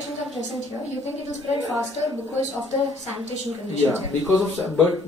infections are present here, you think it will spread faster because of the sanitation conditions Yeah, here? because of but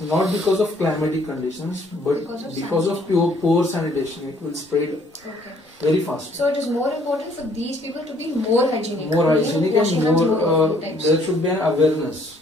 not because of climatic conditions, but Because of because of pure poor sanitation, it will spread Okay. very fast. So it is more important for these people to be more hygienic. more hygienic and more. more Uh, there should be an awareness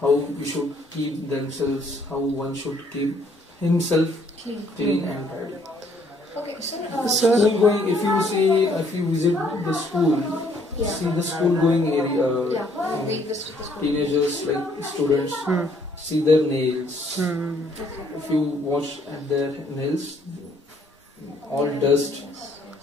how we should keep themselves, how one should keep himself Clean. clean and tidy. Okay, sir. Uh, Sir- School going. If you see, if you visit the school, Yeah. see the school going area. Yeah, we visit the school. Teenagers like students Hmm. see their nails. Hmm. Okay. If you watch at their nails, all dust,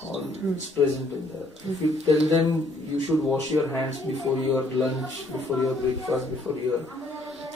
all is present in there. If you tell them you should wash your hands before your lunch, before your breakfast, before your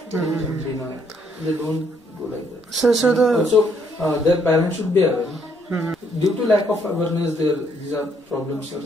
dinner, they don't go like that. So, so the also, uh, their parents should be aware. Hmm. Due to lack of awareness, there these are problems. here.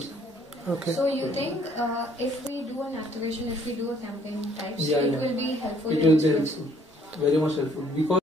Okay. So you think uh, if we do an activation, if we do a campaign type, Yeah, it yeah. will be helpful? It will be helpful, very much helpful because.